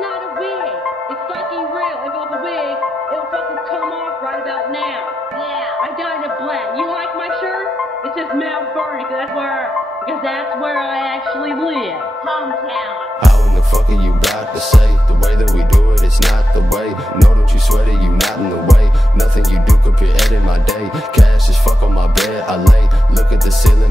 not a wig. It's fucking real. If it was a wig, it would fucking come off right about now. Yeah. I dyed it black. You like my shirt? It says Mount Vernon, 'cause that's where because that's where I actually live. Hometown. How in the fuck are you about to say? The way that we do it, it's not the way. No, don't you sweat it, you not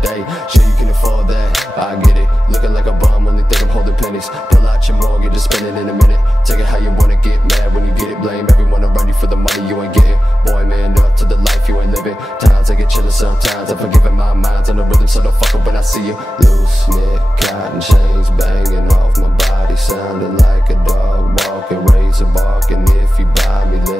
day. Sure, you can afford that, I get it. Looking like a bum, only think I'm holding pennies. Pull out your mortgage, just spend it in a minute. Take it how you wanna get mad when you get it. Blame everyone around you for the money you ain't getting. Boy, man, up to the life you ain't living. Times I get chillin' sometimes. I'm forgiving my mind's on the rhythm, so don't fuck up when I see you. Loose knit, cotton chains banging off my body, sounding like a dog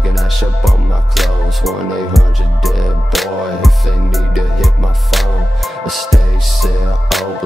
flicking ash up on my clothes. 1 800 dead boy if they need to hit my phone. A stage sale, opals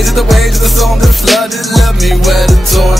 Raised at the wage of the storm that flooded, left me wet and torn.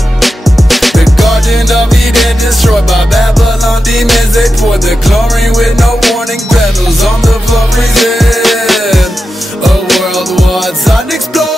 The garden of Eden destroyed by Babylon demons. They poured the chlorine with no warning. Petals on the floor freezing. A world war unexplored.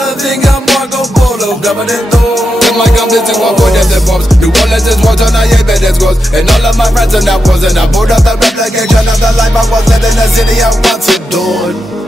I think I'm Marco Polo, I come to walk on them the bombs? The wall is water, now yeah, bed is goes. And all of my friends I was and I pulled up the replication of the life I was living in the city I once adored.